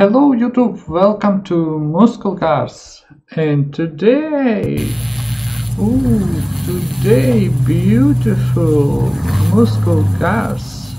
Hello YouTube, welcome to Muscle Cars and today, ooh, today beautiful Muscle Cars.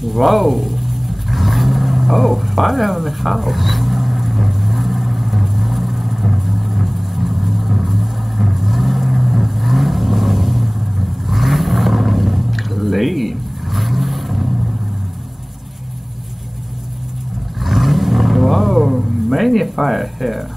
Wow! Oh, fire in the house. Clean. Wow, many fire here.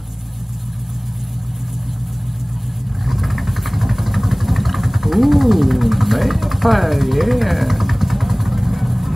Ooh, many fire, yeah.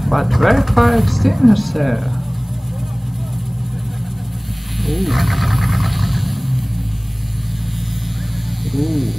But red fire extinguishers here. Ooh. Ooh.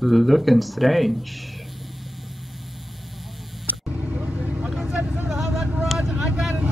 Looking strange. I'm inside the house, that garage, I got it.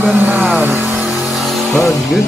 Good banana. Oh, good.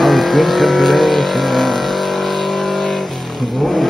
Oh, good. Whoa.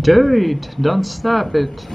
Do it, don't stop it.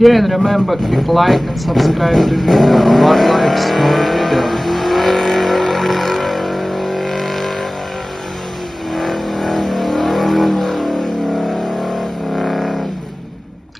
Yeah, and remember, click like and subscribe to video. One likes, more video.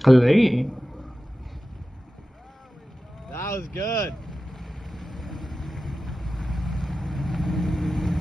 Clean. That was good.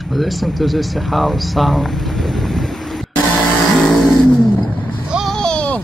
Listen to this house sound. Oh!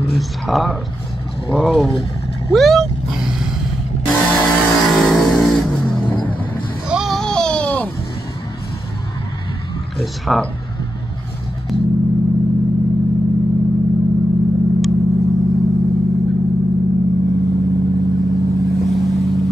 This heart. Whoa. Will! Oh! It's hot.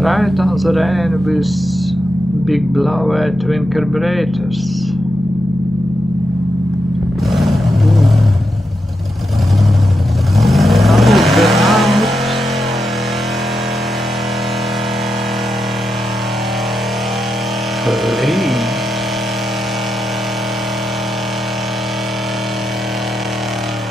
Right on the end with big blower twin carburetors.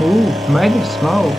Ooh, many smoke.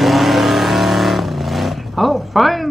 Wow. Oh,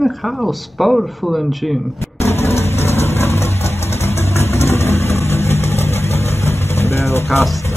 fine house, powerful engine. Bell custom.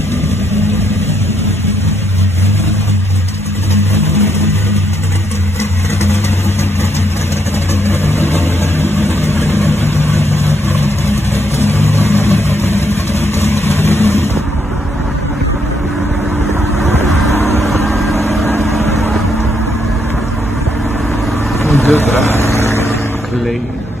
Good ride.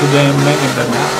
Today I'm making that now.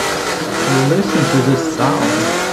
Listen to this sound.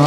Whoa.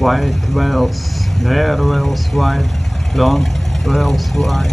White wheels, rear wheels wide, front whales white.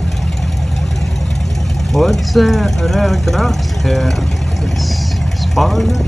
What's the rear grass here? It's spoiler?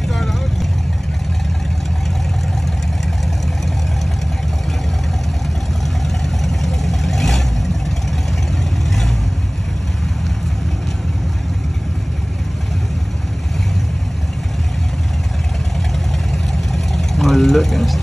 Start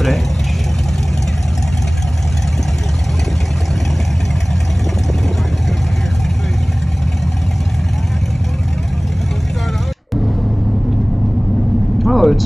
out.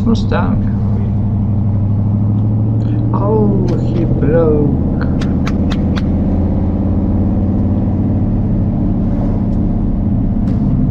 Mustang. Oh, he broke.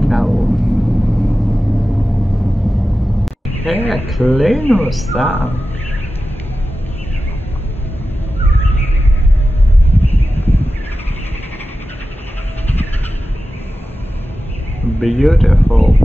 No. Yeah, clean Mustang. Beautiful.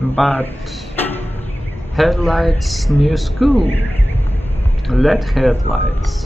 But headlights new school. LED headlights.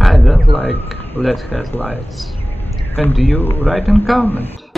I don't like LED headlights. And you write in comment. Ooh,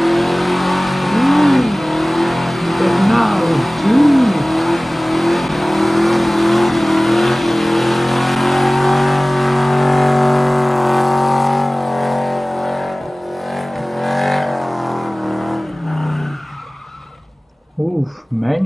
but now, dude.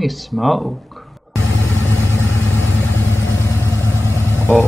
Oof, smoke. Oh,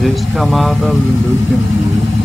this Camaro looking good.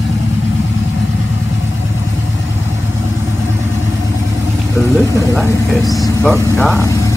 Looking like a sport car.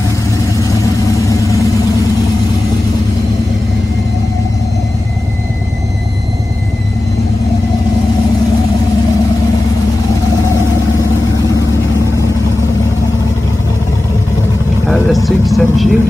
L6 engine.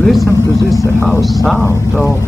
Listen to this house sound of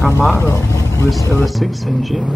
Camaro with L6 engine.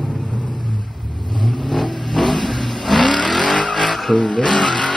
Clean.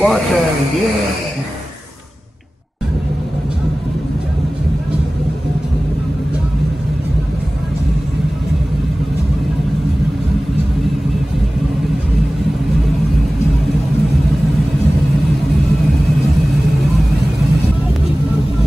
Water, yeah.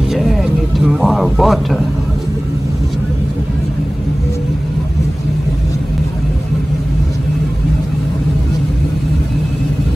Yeah, need more water.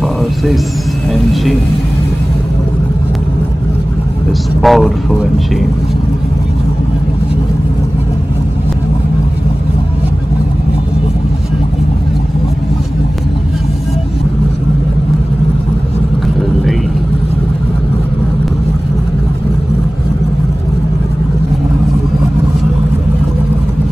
For this engine. This powerful engine. Clean.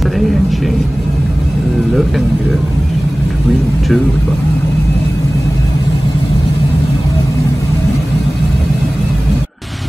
S3 engine looking good. Twin turbo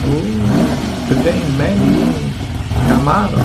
Ooh, today many Camaro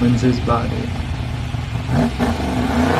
wins his body.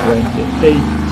28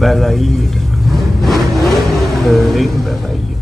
Bel Air. Ring Bel Air.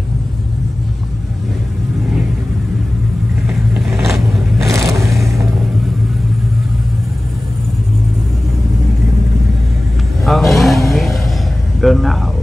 How many burn out?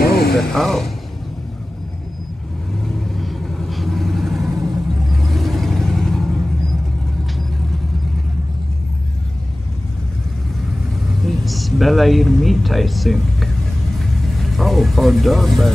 No, the how? It's Bel Air meat, I think. Oh, for doorbell.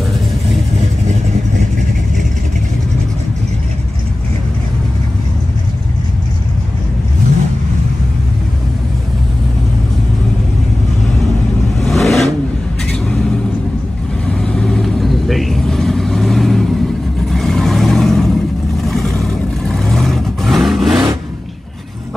Lane.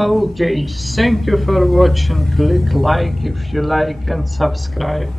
Okay, thank you for watching. Click like if you like and subscribe.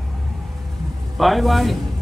Bye bye.